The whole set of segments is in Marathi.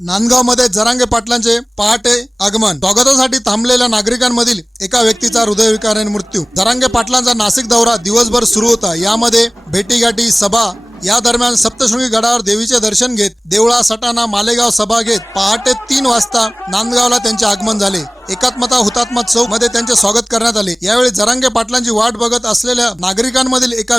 नांदगावमध्ये जरांगे पाटलांचे पहाटे आगमन. स्वागतासाठी थांबलेल्या नागरिकांमधील एका व्यक्तीचा हृदयविकाराने मृत्यू. जरांगे पाटलांचा नाशिक दौरा दिवसभर सुरू होता. यामध्ये भेटीगाठी सभा या दरम्यान सप्तशृंगी गडावर देवीचे दर्शन घेत देवळा सटाणा मालेगाव सभा घेत पहाटे तीन वाजता नांदगावला त्यांचे आगमन झाले. एकात्मता हुतात्मा चौकमध्ये त्यांचे स्वागत करण्यात आले. यावेळी जरांगे पाटलांची वाट बघत असलेल्या नागरिकांमधील एका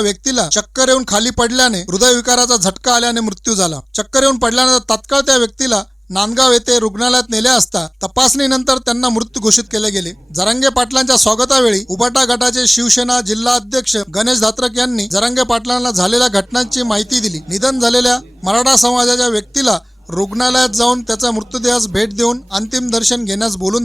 व्यक्तीला चक्कर येऊन खाली पडल्याने हृदयविकाराचा झटका आल्याने मृत्यू झाला. चक्कर येऊन पडल्यानंतर तात्काळ त्या व्यक्तीला नांदगाव येथे रुग्णालयात नेले असता तपासणीनंतर त्यांना मृत्यू घोषित केले गेले. जरांगे पाटलांच्या स्वागतावेळी उबाटा गटाचे शिवसेना जिल्हा अध्यक्ष गणेश धात्रक यांनी जरांगे पाटलांना झालेल्या घटनांची माहिती दिली. निधन झालेल्या मराठा समाजाच्या व्यक्तीला रुग्णालयात जाऊन त्याचा मृतदेहास भेट देऊन अंतिम दर्शन घेण्यास बोलून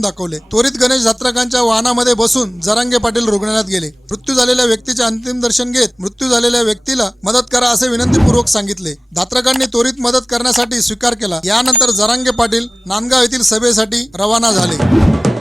दाखवले. त्वरित गणेश धात्रकांच्या वाहनामध्ये बसून जरांगे पाटील रुग्णालयात गेले. मृत्यू झालेल्या व्यक्तीचे अंतिम दर्शन घेत मृत्यू झालेल्या व्यक्तीला मदत करा असे विनंतीपूर्वक सांगितले. दात्रकांनी त्वरित मदत करण्यासाठी स्वीकार केला. यानंतर जरांगे पाटील नांदगाव येथील सभेसाठी रवाना झाले.